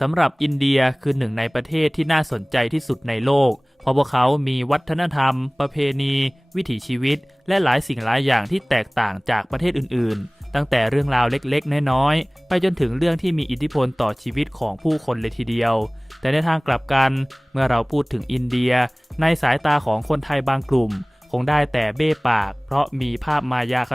สำหรับอินเดียคือหนึ่งในประเทศที่น่าสนใจที่สุดในโลก เพราะพวกเขามีวัฒนธรรม ประเพณี วิถีชีวิต และหลายสิ่งหลายอย่างที่แตกต่างจากประเทศอื่นๆ ตั้งแต่เรื่องราวเล็กๆ น้อยๆ ไปจนถึงเรื่องที่มีอิทธิพลต่อชีวิตของผู้คนเลยทีเดียว แต่ในทางกลับกันเมื่อเราพูดถึงอินเดีย ในสายตาของคนไทยบางกลุ่ม คงได้แต่เบ้ปาก เพราะมีภาพมายาค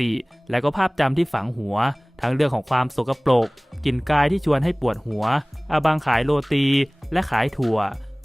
ติ และก็ภาพจำที่ฝังหัว ทั้งเรื่องของความสกปรก กลิ่นกายที่ชวนให้ปวดหัว อาบางขายโรตีและขายถั่ว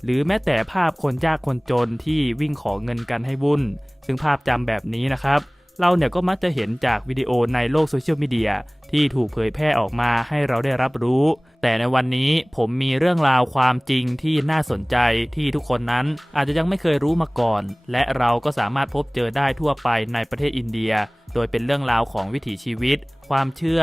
หรือแม้แต่ภาพคนยากคนจนที่วิ่งขอเงินกันให้วุ่น ซึ่งภาพจำแบบนี้นะครับเราเนี่ยก็มักจะเห็นจากวิดีโอในโลกโซเชียลมีเดียที่ถูกเผยแพร่ออกมาให้เราได้รับรู้ แต่ในวันนี้ผมมีเรื่องราวความจริงที่น่าสนใจที่ทุกคนนั้นอาจจะยังไม่เคยรู้มาก่อน และเราก็สามารถพบเจอได้ทั่วไปในประเทศอินเดีย โดยเป็นเรื่องราวของวิถีชีวิต ความเชื่อ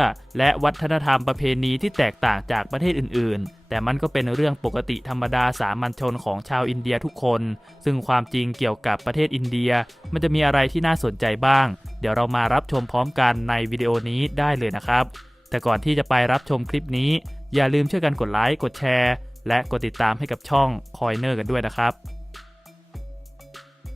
และวัฒนธรรมประเพณีที่แตกต่างจากประเทศอื่น ๆ แต่มันก็เป็นเรื่องปกติธรรมดาสามัญชนของชาวอินเดียทุกคน ซึ่งความจริงเกี่ยวกับประเทศอินเดีย มันจะมีอะไรที่น่าสนใจบ้าง เดี๋ยวเรามารับชมพร้อมกันในวิดีโอนี้ได้เลยนะครับ แต่ก่อนที่จะไปรับชมคลิปนี้ อย่าลืมช่วยกันกดไลค์กดแชร์ และกดติดตามให้กับช่องคอยเนอร์กันด้วยนะครับ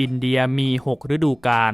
อินเดียมี 6 ฤดูกาล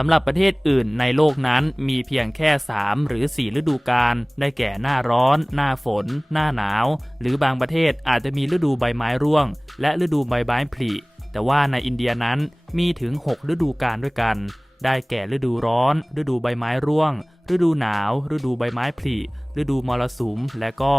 สำหรับประเทศอื่นในโลกนั้นมีเพียงแค่ 3 หรือ 4 ฤดูกาลได้แก่หน้าร้อน หน้าฝน หน้าหนาว หรือบางประเทศอาจจะมีฤดูใบไม้ร่วง และฤดูใบไม้ผลิแต่ว่าในอินเดียนั้นมีถึง 6 ฤดูกาลด้วยกัน ได้แก่ฤดูร้อน ฤดูใบไม้ร่วง ฤดูหนาว ฤดูใบไม้ผลิฤดูมรสุม และก็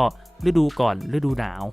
ฤดูก่อนฤดูหนาว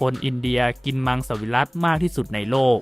คนอินเดียกินมังสวิรัตมากที่สุดในโลก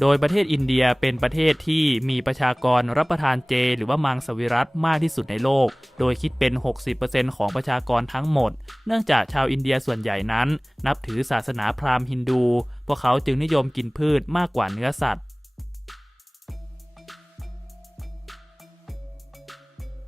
โดยประเทศอินเดียเป็นประเทศที่มีประชากรรับประทานเจ หรือว่ามังสวิรัตมากที่สุดในโลก โดยคิดเป็น 60%ของประชากรทั้งหมด เนื่องจากชาวอินเดียส่วนใหญ่นั้น นับถือศาสนาพราหมณ์ฮินดู พวกเขาจึงนิยมกินพืชมากกว่าเนื้อสัตว์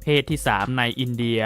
เพศที่ 3 ในอินเดีย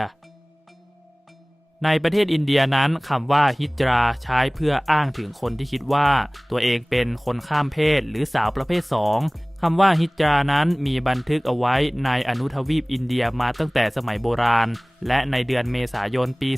ในประเทศอินเดียนั้นคำว่าฮิจราใช้เพื่ออ้างถึงคนที่คิดว่า ตัวเองเป็นคนข้ามเพศหรือสาวประเภท 2คำว่าฮิจรานั้นมีบันทึกเอาไว้ในอนุทวีปอินเดียมาตั้งแต่สมัยโบราณ และในเดือนเมษายนปี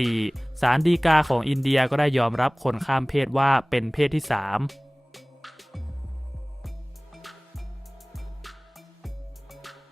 2014 ศาลฎีกาของอินเดียก็ได้ยอมรับคนข้ามเพศว่าเป็นเพศที่ 3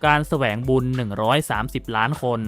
การแสวงบุญ 130 ล้านคน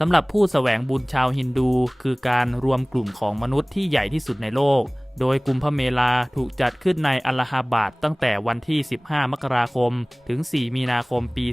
สำหรับผู้แสวงบุญชาวฮินดู คือการรวมกลุ่มของมนุษย์ที่ใหญ่ที่สุดในโลก โดยกลุ่มพเมลาถูกจัดขึ้นในอัลลาฮาบาดตั้งแต่วันที่ 15 มกราคม ถึง 4 มีนาคมปี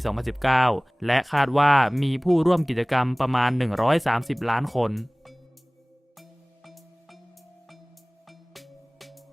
2019 และคาดว่ามีผู้ร่วมกิจกรรมประมาณ 130 ล้านคน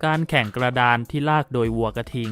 การแข่งกระดานที่ลากโดยวัวกระทิง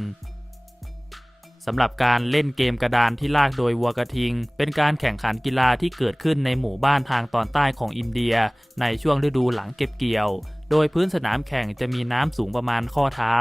ำหรับการเล่นเกมกระดานที่ลากโดยวัวกระทิง เป็นการแข่งขันกีฬาที่เกิดขึ้นในหมู่บ้านทางตอนใต้ของอินเดีย ในช่วงฤดูหลังเก็บเกี่ยว โดยพื้นสนามแข่งจะมีน้ำสูงประมาณข้อเท้า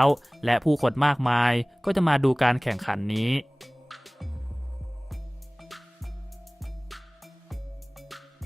และผู้คนมากมายก็จะมาดูการแข่งขันนี้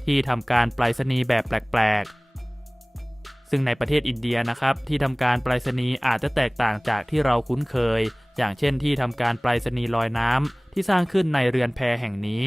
ที่ทำการไปรษณีย์แบบแปลก ๆ ซึ่งในประเทศอินเดียนะครับ ที่ทำการไปรษณีย์อาจจะแตกต่างจากที่เราคุ้นเคย อย่างเช่นที่ทำการไปรษณีย์ลอยน้ำที่สร้างขึ้นในเรือนแพแห่งนี้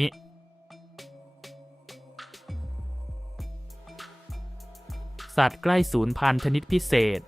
สัตว์ใกล้สูญพันธุ์ชนิดพิเศษ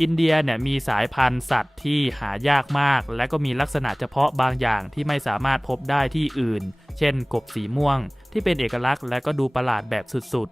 อินเดียเนี่ยมีสายพันธุ์สัตว์ที่หายากมาก และก็มีลักษณะเฉพาะบางอย่างที่ไม่สามารถพบได้ที่อื่น เช่น กบสีม่วง ที่เป็นเอกลักษณ์และก็ดูประหลาดแบบสุด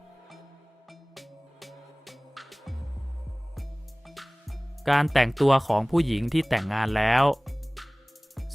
การแต่งตัวของผู้หญิงที่แต่งงานแล้ว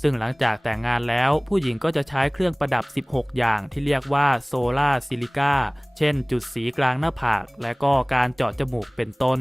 ซึ่งหลังจากแต่งงานแล้วผู้หญิงก็จะใช้เครื่องประดับ 16 อย่างที่เรียกว่าโซลาซิลิก้าเช่น จุดสีกลางหน้าผาก และก็การเจาะจมูกเป็นต้น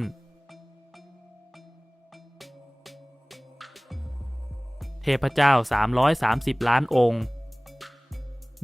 เทพเจ้า 330 ล้านองค์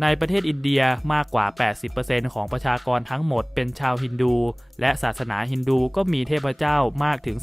ในประเทศอินเดียมากกว่า 80%ของประชากรทั้งหมดเป็นชาวฮินดู และศาสนาฮินดูก็มีเทพเจ้ามากถึง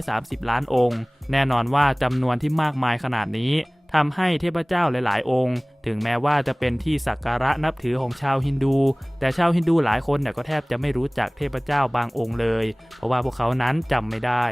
330 ล้านองค์ แน่นอนว่าจำนวนที่มากมายขนาดนี้ทำให้เทพเจ้าหลาย ๆ องค์ ถึงแม้ว่าจะเป็นที่สักการะนับถือของชาวฮินดู แต่ชาวฮินดูหลายคนเนี่ยก็แทบจะไม่รู้จักเทพเจ้าบางองค์เลย เพราะว่าพวกเขานั้นจำไม่ได้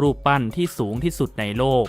รูปปั้นที่สูงที่สุดในโลก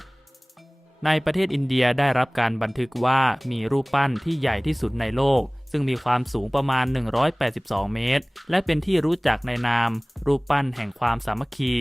ในประเทศอินเดียได้รับการบันทึกว่ามีรูปปั้นที่ใหญ่ที่สุดในโลก ซึ่งมีความสูงประมาณ 182 เมตร และเป็นที่รู้จักในนาม รูปปั้นแห่งความสามัคคี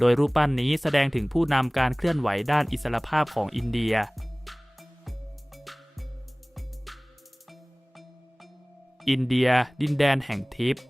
โดยรูปปั้นนี้แสดงถึงผู้นำการเคลื่อนไหวด้านอิสรภาพของอินเดีย อินเดีย ดินแดนแห่งทิพย์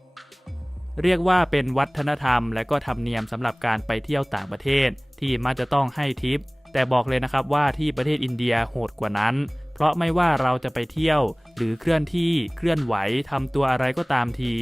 เรียกว่าเป็นวัฒนธรรมและก็ธรรมเนียมสำหรับการไปเที่ยวต่างประเทศ ที่มักจะต้องให้ทิป แต่บอกเลยนะครับว่าที่ประเทศอินเดียโหดกว่านั้น เพราะไม่ว่าเราจะไปเที่ยว หรือเคลื่อนที่เคลื่อนไหวทำตัวอะไรก็ตามที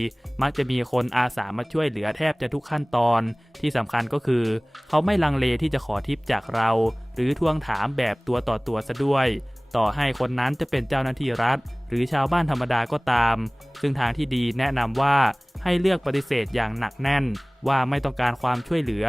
มักจะมีคนอาสามาช่วยเหลือแทบจะทุกขั้นตอน ที่สำคัญก็คือ เขาไม่ลังเลที่จะขอทิปจากเรา หรือทวงถามแบบตัวต่อตัวซะด้วย ต่อให้คนนั้นจะเป็นเจ้าหน้าที่รัฐ หรือชาวบ้านธรรมดาก็ตาม ซึ่งทางที่ดีแนะนำว่าให้เลือกปฏิเสธอย่างหนักแน่น ว่าไม่ต้องการความช่วยเหลือ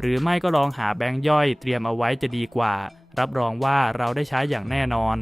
หรือไม่ก็ลองหาแบงค์ย่อยเตรียมเอาไว้จะดีกว่า รับรองว่าเราได้ใช้อย่างแน่นอน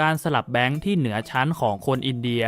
การสลับแบงค์ที่เหนือชั้นของคนอินเดีย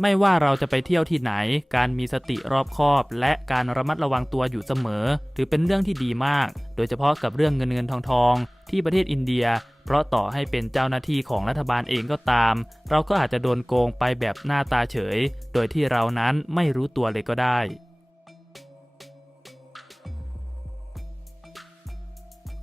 ไม่ว่าเราจะไปเที่ยวที่ไหน การมีสติรอบคอบ และการระมัดระวังตัวอยู่เสมอ ถือเป็นเรื่องที่ดีมาก โดยเฉพาะกับเรื่องเงินเงินทองทอง ที่ประเทศอินเดีย เพราะต่อให้เป็นเจ้าหน้าที่ของรัฐบาลเองก็ตาม เราก็อาจจะโดนโกงไปแบบหน้าตาเฉย โดยที่เรานั้นไม่รู้ตัวเลยก็ได้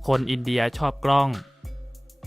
คนอินเดียชอบกล้อง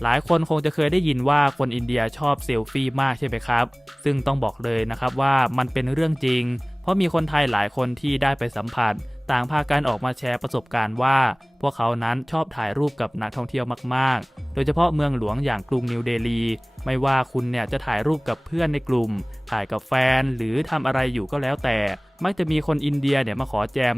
หลายคนคงจะเคยได้ยินว่าคนอินเดียชอบเซลฟี่มากใช่ไหมครับ ซึ่งต้องบอกเลยนะครับว่ามันเป็นเรื่องจริง เพราะมีคนไทยหลายคนที่ได้ไปสัมผัส ต่างพากันออกมาแชร์ประสบการณ์ว่า พวกเขานั้นชอบถ่ายรูปกับนักท่องเที่ยวมากๆ โดยเฉพาะเมืองหลวงอย่างกรุงนิวเดลี ไม่ว่าคุณเนี่ยจะถ่ายรูปกับเพื่อนในกลุ่ม ถ่ายกับแฟน หรือทำอะไรอยู่ก็แล้วแต่ มักจะมีคนอินเดียเนี่ยมาขอแจม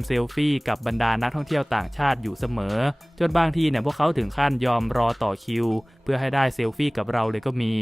เซลฟี่กับบรรดานักท่องเที่ยวต่างชาติอยู่เสมอ จนบางทีเนี่ยพวกเขาถึงขั้นยอมรอต่อคิว เพื่อให้ได้เซลฟี่กับเราเลยก็มี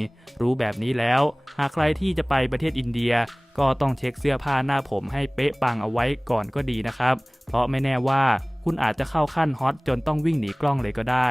รู้แบบนี้แล้ว หากใครที่จะไปประเทศอินเดีย ก็ต้องเช็คเสื้อผ้าหน้าผมให้เป๊ะปังเอาไว้ก่อนก็ดีนะครับ เพราะไม่แน่ว่าคุณอาจจะเข้าขั้นฮอตจนต้องวิ่งหนีกล้องเลยก็ได้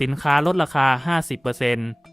สินค้าลดราคา 50%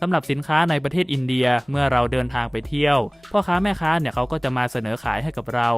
สำหรับสินค้าในประเทศอินเดียเมื่อเราเดินทางไปเที่ยว พ่อค้าแม่ค้าเนี่ยเขาก็จะมาเสนอขายให้กับเรา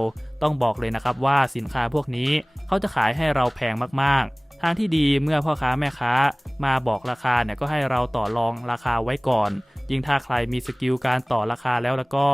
ต้องบอกเลยนะครับว่าสินค้าพวกนี้เขาจะขายให้เราแพงมากๆ ทางที่ดีเมื่อพ่อค้าแม่ค้ามาบอกราคาเนี่ยก็ให้เราต่อรองราคาไว้ก่อนยิ่งถ้าใครมีสกิลการต่อราคาแล้วแล้วก็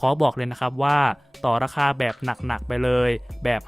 ขอบอกเลยนะครับว่าต่อราคาแบบหนักๆไปเลยแบบ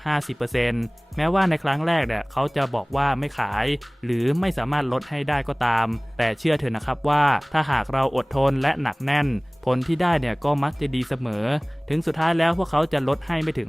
50%แม้ว่าในครั้งแรกเนี่ยเขาจะบอกว่าไม่ขาย หรือไม่สามารถลดให้ได้ก็ตาม แต่เชื่อเถอะนะครับว่าถ้าหากเราอดทนและหนักแน่น ผลที่ได้เนี่ยก็มักจะดีเสมอ ถึงสุดท้ายแล้วพวกเขาจะลดให้ไม่ถึง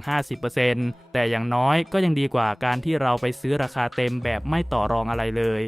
50%แต่อย่างน้อยก็ยังดีกว่าการที่เราไปซื้อราคาเต็มแบบไม่ต่อรองอะไรเลย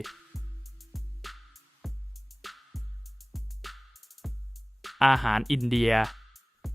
อาหารอินเดีย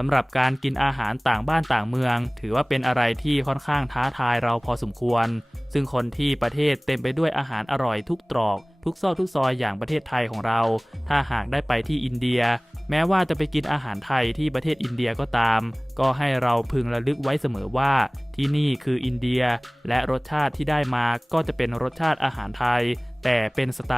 สำหรับการกินอาหารต่างบ้านต่างเมือง ถือว่าเป็นอะไรที่ค่อนข้างท้าทายเราพอสมควร ซึ่งคนที่ประเทศเต็มไปด้วยอาหารอร่อยทุกตรอก ทุกซอกทุกซอยอย่างประเทศไทยของเรา ถ้าหากได้ไปที่อินเดีย แม้ว่าจะไปกินอาหารไทยที่ประเทศอินเดียก็ตาม ก็ให้เราพึงระลึกไว้เสมอว่า ที่นี่คืออินเดีย และรสชาติที่ได้มาก็จะเป็นรสชาติอาหารไทย แต่เป็นสไต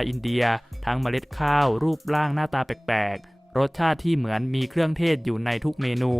ล์อินเดีย ทั้งเมล็ดข้าวรูปร่างหน้าตาแปลก รสชาติที่เหมือนมีเครื่องเทศอยู่ในทุกเมนู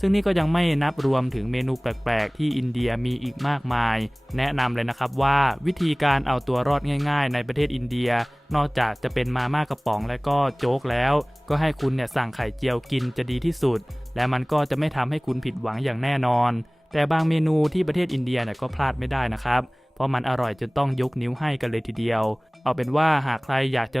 ซึ่งนี่ก็ยังไม่นับรวมถึงเมนูแปลกๆ ที่อินเดียมีอีกมากมาย แนะนำเลยนะครับว่าวิธีการเอาตัวรอดง่ายๆ ในประเทศอินเดีย นอกจากจะเป็นมาม่ากระป๋องและก็โจ๊กแล้ว ก็ให้คุณเนี่ยสั่งไข่เจียวกินจะดีที่สุด และมันก็จะไม่ทำให้คุณผิดหวังอย่างแน่นอน แต่บางเมนูที่ประเทศอินเดียเนี่ยก็พลาดไม่ได้นะครับเพราะมันอร่อยจนต้องยกนิ้วให้กันเลยทีเดียว เอาเป็นว่าหากใครอยากจะ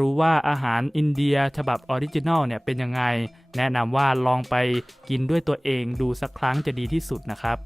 รู้ว่าอาหารอินเดียฉบับออริจินอลเนี่ยเป็นยังไง แนะนำว่าลองไปกินด้วยตัวเองดูสักครั้งจะดีที่สุดนะครับ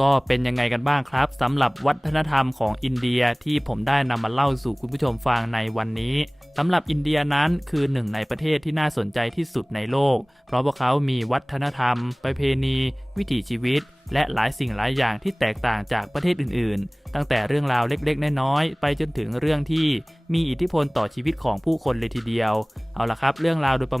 ก็เป็นยังไงกันบ้างครับสำหรับวัฒนธรรมของอินเดียที่ผมได้นำมาเล่าสู่คุณผู้ชมฟังในวันนี้ สำหรับอินเดียนั้นคือหนึ่งในประเทศที่น่าสนใจที่สุดในโลก เพราะพวกเขามีวัฒนธรรม ประเพณี วิถีชีวิต และหลายสิ่งหลายอย่างที่แตกต่างจากประเทศอื่น ๆ ตั้งแต่เรื่องราวเล็กๆ น้อยๆ ไปจนถึงเรื่องที่มีอิทธิพลต่อชีวิตของผู้คนเลยทีเดียว เอาละครับ เรื่องราวโดยปร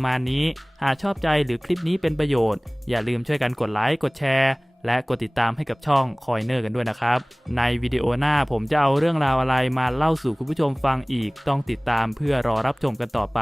ะมาณนี้ หากชอบใจหรือคลิปนี้เป็นประโยชน์ อย่าลืมช่วยกันกดไลค์ กดแชร์ และกดติดตามให้กับช่องคอยเนอร์กันด้วยนะครับ ในวิดีโอหน้าผมจะเอาเรื่องราวอะไรมาเล่าสู่คุณผู้ชมฟังอีก ต้องติดตามเพื่อรอรับชมกันต่อไป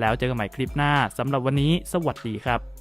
แล้วเจอกันใหม่คลิปหน้าสำหรับวันนี้ สวัสดีครับ